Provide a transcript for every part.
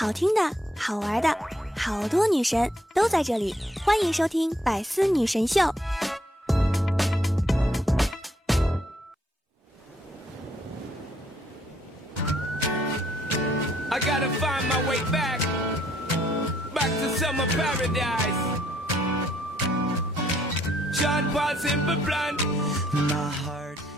好听的、好玩的，好多女神都在这里，欢迎收听《百思女神秀》。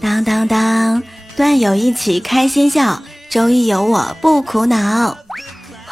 当当当，段友一起开心笑，周一有我不苦恼。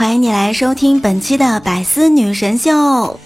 欢迎你来收听本期的百思女神秀，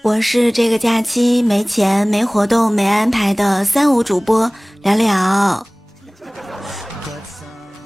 我是这个假期没钱、没活动、没安排的三无主播聊聊。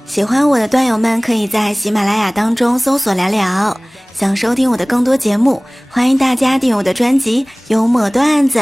喜欢我的段友们可以在喜马拉雅当中搜索聊聊，想收听我的更多节目，欢迎大家订阅我的专辑《幽默段子》。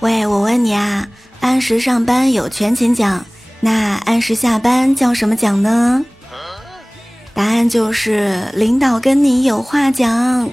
喂，我问你啊，按时上班有全勤奖，那按时下班叫什么奖呢？答案就是领导跟你有话讲。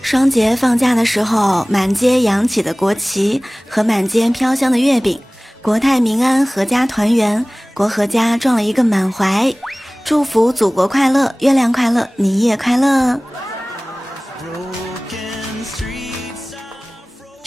双节放假的时候，满街扬起的国旗和满街飘香的月饼，国泰民安，阖家团圆，国和家撞了一个满怀，祝福祖国快乐，月亮快乐，你也快乐。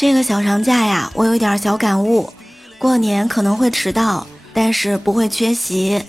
这个小长假呀，我有一点小感悟。过年可能会迟到，但是不会缺席。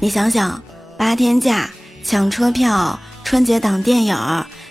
你想想，八天假，抢车票，春节档电影，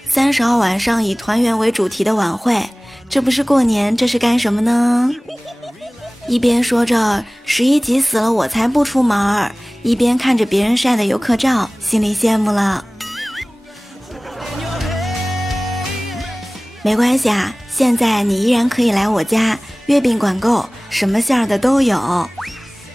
三十号晚上以团圆为主题的晚会，这不是过年，这是干什么呢？一边说着十一急死了，我才不出门一边看着别人晒的游客照，心里羡慕了。没关系啊。现在你依然可以来我家，月饼管够，什么馅儿的都有。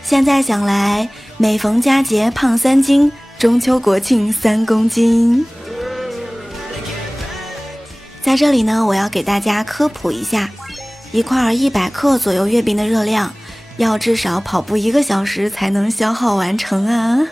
现在想来，每逢佳节胖三斤，中秋国庆三公斤。在这里呢，我要给大家科普一下，一块一百克左右月饼的热量，要至少跑步一个小时才能消耗完成啊！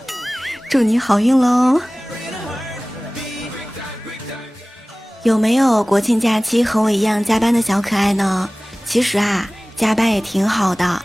祝你好运喽！有没有国庆假期和我一样加班的小可爱呢？其实啊，加班也挺好的。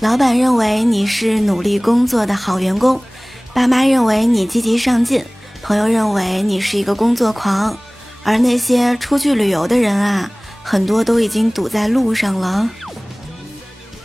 老板认为你是努力工作的好员工，爸妈认为你积极上进，朋友认为你是一个工作狂。而那些出去旅游的人啊，很多都已经堵在路上了。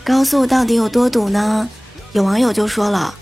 高速到底有多堵呢？有网友就说了：“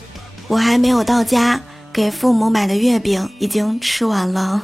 我还没有到家，给父母买的月饼已经吃完了。”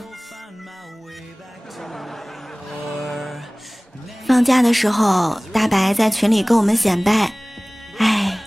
放假的时候，大白在群里跟我们显摆：“哎，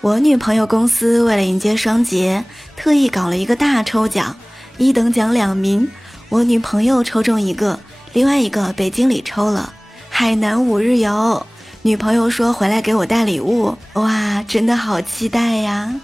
我女朋友公司为了迎接双节，特意搞了一个大抽奖，一等奖两名，我女朋友抽中一个，另外一个被经理抽了，海南五日游。女朋友说回来给我带礼物，哇，真的好期待呀！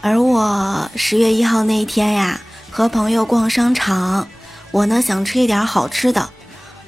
而我十月一号那一天呀。”和朋友逛商场，我呢想吃一点好吃的，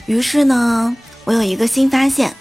于是呢，我有一个新发现：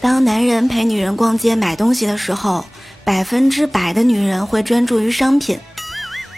当男人陪女人逛街买东西的时候，百分之百的女人会专注于商品，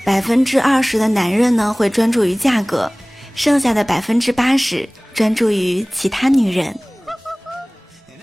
百分之二十的男人呢会专注于价格，剩下的百分之八十专注于其他女人。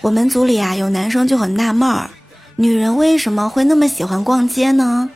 我们组里啊有男生就很纳闷儿，女人为什么会那么喜欢逛街呢？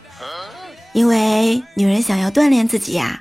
因为女人想要锻炼自己呀，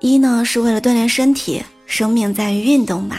一呢是为了锻炼身体，生命在于运动嘛。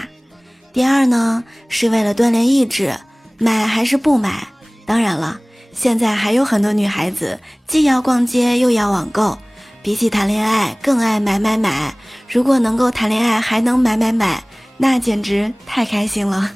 第二呢是为了锻炼意志，买还是不买？当然了，现在还有很多女孩子既要逛街又要网购，比起谈恋爱更爱买买买。如果能够谈恋爱还能买买买，那简直太开心了。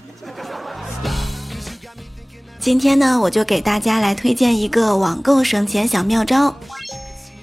今天呢，我就给大家来推荐一个网购省钱小妙招。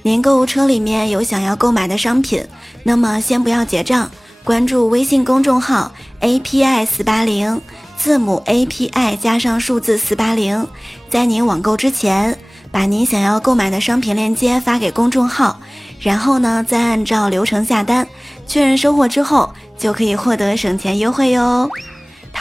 您购物车里面有想要购买的商品，那么先不要结账，关注微信公众号 API 四八零，字母 API 加上数字四八零，在您网购之前，把您想要购买的商品链接发给公众号，然后呢，再按照流程下单，确认收货之后，就可以获得省钱优惠哟。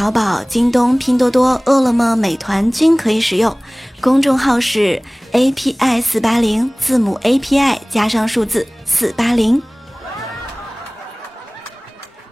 淘宝、京东、拼多多、饿了么、美团均可以使用。公众号是 API 四八零，字母 API 加上数字四八零，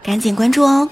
赶紧关注哦。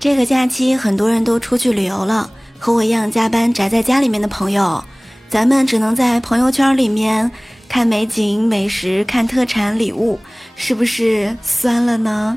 这个假期很多人都出去旅游了，和我一样加班宅在家里面的朋友，咱们只能在朋友圈里面看美景、美食、看特产、礼物，是不是酸了呢？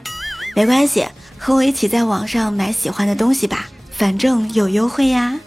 没关系。和我一起在网上买喜欢的东西吧，反正有优惠呀。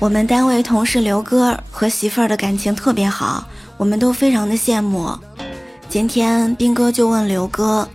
我们单位同事刘哥和媳妇儿的感情特别好，我们都非常的羡慕。今天兵哥就问刘哥：“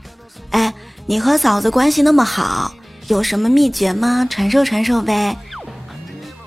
哎，你和嫂子关系那么好，有什么秘诀吗？传授传授呗。”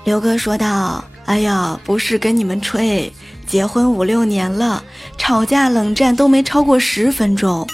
刘哥说道：“哎呀，不是跟你们吹。”结婚五六年了，吵架冷战都没超过十分钟，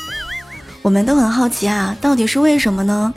我们都很好奇啊，到底是为什么呢？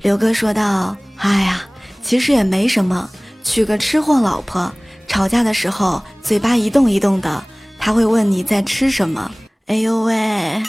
刘哥说道：“哎呀，其实也没什么，娶个吃货老婆，吵架的时候嘴巴一动一动的，他会问你在吃什么。哎呦喂！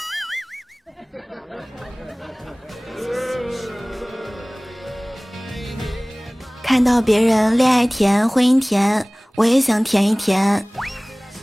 看到别人恋爱甜，婚姻甜，我也想甜一甜。”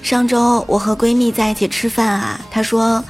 上周我和闺蜜在一起吃饭啊，她说：“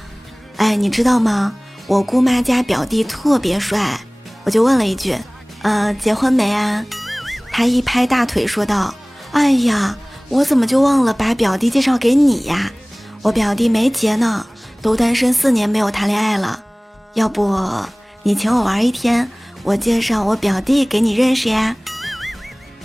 哎，你知道吗？我姑妈家表弟特别帅。”我就问了一句：“呃，结婚没啊？”她一拍大腿说道：“哎呀，我怎么就忘了把表弟介绍给你呀？我表弟没结呢，都单身四年没有谈恋爱了。要不你请我玩一天，我介绍我表弟给你认识呀？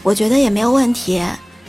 我觉得也没有问题，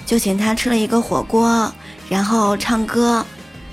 就请他吃了一个火锅。”然后唱歌，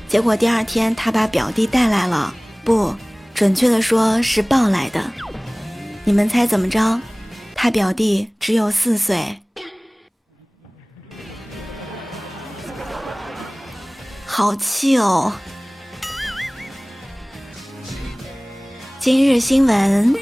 结果第二天他把表弟带来了，不准确的说是抱来的。你们猜怎么着？他表弟只有四岁，好气哦！今日新闻，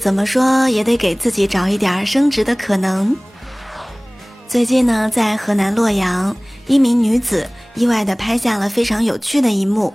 怎么说也得给自己找一点升职的可能。最近呢，在河南洛阳。一名女子意外地拍下了非常有趣的一幕：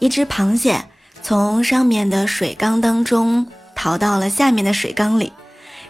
一只螃蟹从上面的水缸当中逃到了下面的水缸里。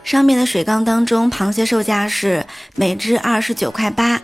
上面的水缸当中，螃蟹售价是每只二十九块八，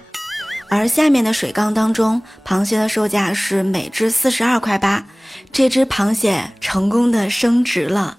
而下面的水缸当中，螃蟹的售价是每只四十二块八。这只螃蟹成功的升值了，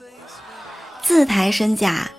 自抬身价，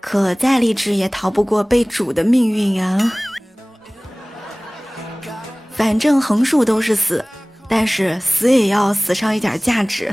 可再励志也逃不过被煮的命运啊！反正横竖都是死，但是死也要死上一点价值。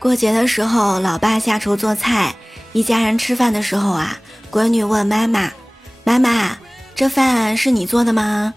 过节的时候，老爸下厨做菜，一家人吃饭的时候啊，闺女问妈妈：“妈妈，这饭是你做的吗？”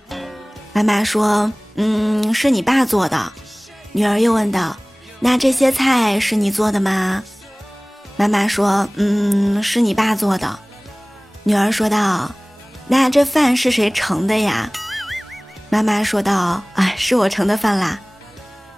妈妈说：“嗯，是你爸做的。”女儿又问道：“那这些菜是你做的吗？”妈妈说：“嗯，是你爸做的。”女儿说道：“那这饭是谁盛的呀？”妈妈说道：“哎，是我盛的饭啦。”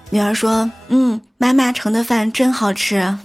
女儿说：“嗯，妈妈盛的饭真好吃。”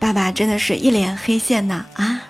爸爸真的是一脸黑线呐！啊，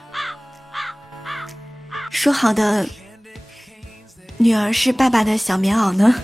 说好的女儿是爸爸的小棉袄呢？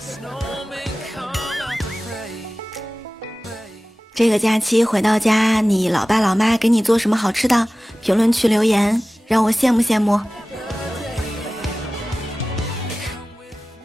这个假期回到家，你老爸老妈给你做什么好吃的？评论区留言，让我羡慕羡慕。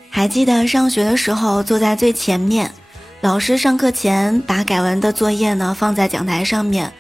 还记得上学的时候，坐在最前面，老师上课前把改完的作业呢放在讲台上面，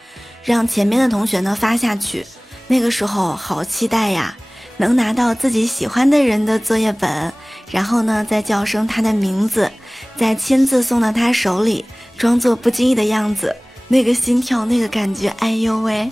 让前面的同学呢发下去。那个时候好期待呀，能拿到自己喜欢的人的作业本，然后呢再叫声他的名字，再亲自送到他手里。装作不经意的样子，那个心跳，那个感觉，哎呦喂！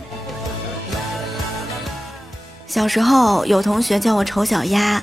小时候有同学叫我丑小鸭，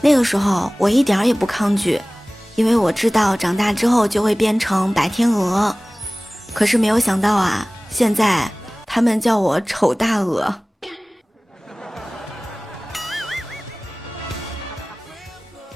那个时候我一点也不抗拒，因为我知道长大之后就会变成白天鹅。可是没有想到啊，现在他们叫我丑大鹅。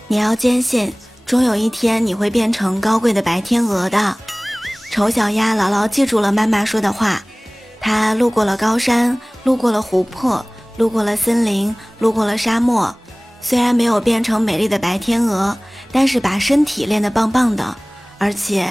你要坚信，终有一天你会变成高贵的白天鹅的。丑小鸭牢牢记住了妈妈说的话，它路过了高山，路过了湖泊，路过了森林，路过了沙漠，虽然没有变成美丽的白天鹅，但是把身体练得棒棒的，而且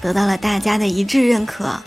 得到了大家的一致认可。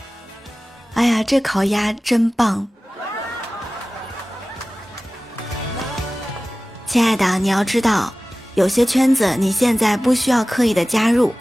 哎呀，这烤鸭真棒！亲爱的，你要知道，有些圈子你现在不需要刻意的加入，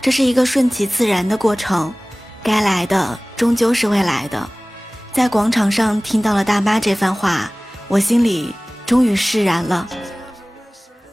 这是一个顺其自然的过程，该来的终究是会来的。在广场上听到了大妈这番话。我心里终于释然了。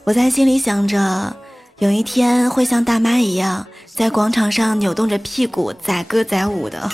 我在心里想着，有一天会像大妈一样，在广场上扭动着屁股载歌载舞的。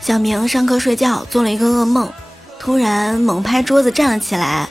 小明上课睡觉，做了一个噩梦，突然猛拍桌子站了起来。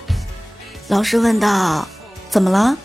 老师问道：“怎么了？”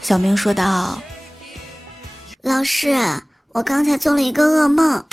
小明说道：“老师。”我刚才做了一个噩梦，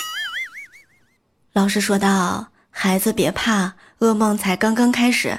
老师说道：“孩子别怕，噩梦才刚刚开始。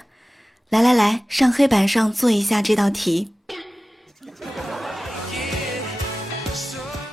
来来来，上黑板上做一下这道题。”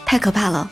太可怕了！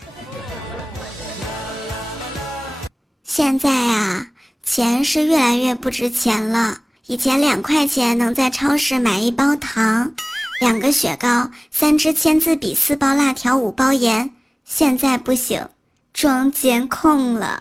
现在啊，钱是越来越不值钱了。以前两块钱能在超市买一包糖、两个雪糕、三支签字笔、四包辣条、五包盐。现在不行，装监控了。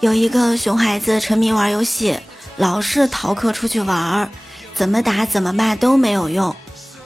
有一个熊孩子沉迷玩游戏，老是逃课出去玩儿，怎么打怎么骂都没有用。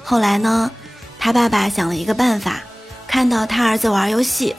后来呢，他爸爸想了一个办法，看到他儿子玩游戏，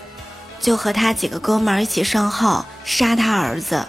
就和他几个哥们儿一起上号杀他儿子。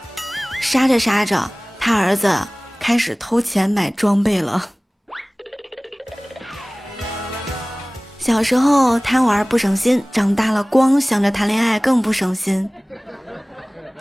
杀着杀着，他儿子开始偷钱买装备了。小时候贪玩不省心，长大了光想着谈恋爱更不省心。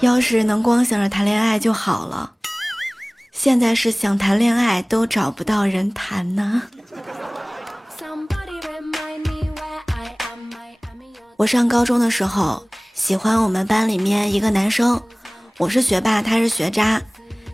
要是能光想着谈恋爱就好了，现在是想谈恋爱都找不到人谈呢。我上高中的时候，喜欢我们班里面一个男生。我是学霸，他是学渣。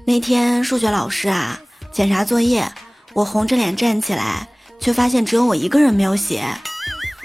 那天数学老师啊检查作业，我红着脸站起来，却发现只有我一个人没有写。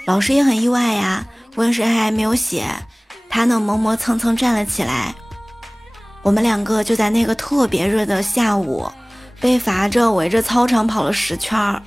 老师也很意外呀，问谁还没有写，他呢磨磨蹭蹭站了起来。我们两个就在那个特别热的下午，被罚着围着操场跑了十圈儿。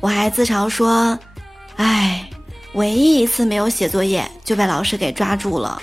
我还自嘲说：“哎，唯一一次没有写作业就被老师给抓住了。”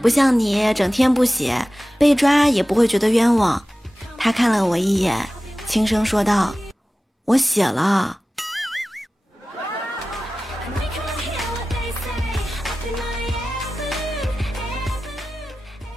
不像你整天不写，被抓也不会觉得冤枉。他看了我一眼，轻声说道：“我写了。”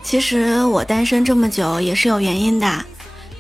其实我单身这么久也是有原因的。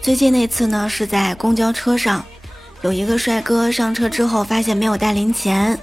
最近那次呢，是在公交车上，有一个帅哥上车之后发现没有带零钱，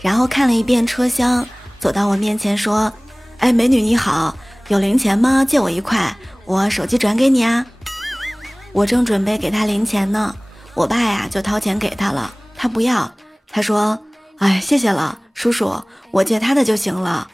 然后看了一遍车厢，走到我面前说。哎，美女你好，有零钱吗？借我一块，我手机转给你啊。我正准备给他零钱呢，我爸呀就掏钱给他了，他不要，他说：“哎，谢谢了，叔叔，我借他的就行了。”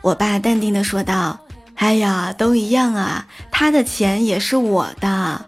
我爸淡定的说道：“哎呀，都一样啊，他的钱也是我的。”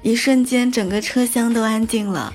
一瞬间，整个车厢都安静了，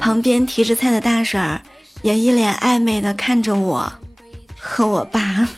旁边提着菜的大婶儿也一脸暧昧的看着我和我爸。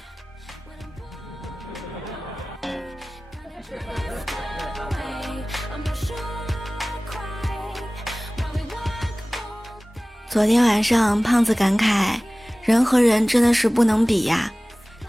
昨天晚上，胖子感慨：“人和人真的是不能比呀！”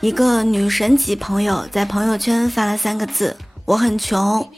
一个女神级朋友在朋友圈发了三个字：“我很穷。”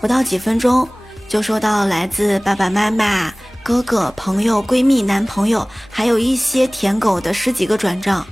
不到几分钟，就收到来自爸爸妈妈、哥哥、朋友、闺蜜、男朋友，还有一些舔狗的十几个转账。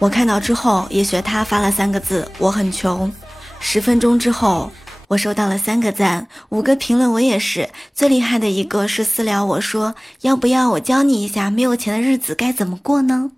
我看到之后，也学他发了三个字：“我很穷。”十分钟之后。我收到了三个赞，五个评论。我也是最厉害的一个，是私聊我说要不要我教你一下没有钱的日子该怎么过呢？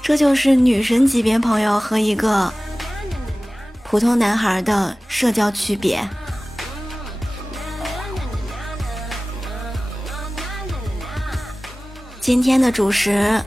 这就是女神级别朋友和一个普通男孩的社交区别。今天的主食，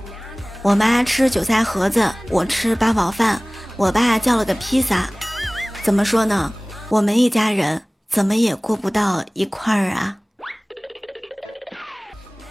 我妈吃韭菜盒子，我吃八宝饭。我爸叫了个披萨。怎么说呢？我们一家人怎么也过不到一块儿啊！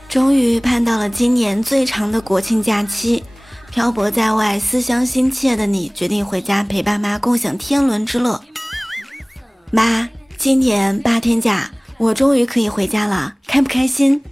终于盼到了今年最长的国庆假期，漂泊在外、思乡心切的你决定回家陪爸妈共享天伦之乐。妈，今年八天假，我终于可以回家了，开不开心？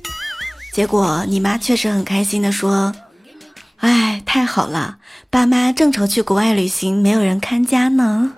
结果你妈确实很开心的说：“哎，太好了，爸妈正愁去国外旅行没有人看家呢。”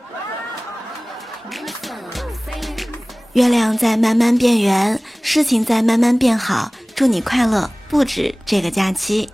月亮在慢慢变圆，事情在慢慢变好。祝你快乐不止这个假期。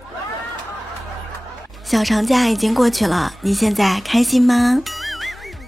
小长假已经过去了，你现在开心吗？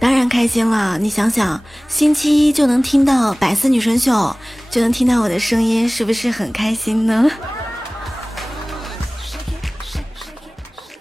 当然开心了。你想想，星期一就能听到百思女神秀，就能听到我的声音，是不是很开心呢？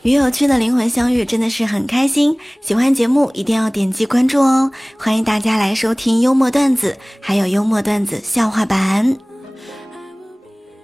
与有趣的灵魂相遇，真的是很开心。喜欢节目一定要点击关注哦！欢迎大家来收听幽默段子，还有幽默段子笑话版。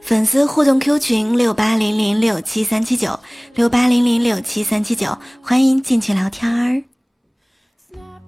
粉丝互动 Q 群六八零零六七三七九六八零零六七三七九，欢迎进去聊天儿。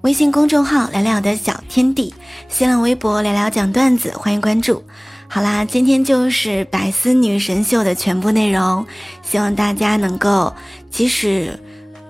微信公众号聊聊的小天地，新浪微博聊聊讲段子，欢迎关注。好啦，今天就是百思女神秀的全部内容，希望大家能够即使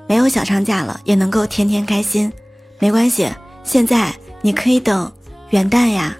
没有小长假了，也能够天天开心。没关系，现在你可以等元旦呀。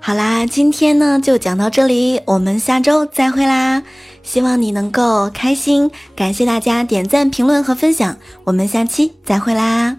好啦，今天呢就讲到这里，我们下周再会啦！希望你能够开心，感谢大家点赞、评论和分享，我们下期再会啦！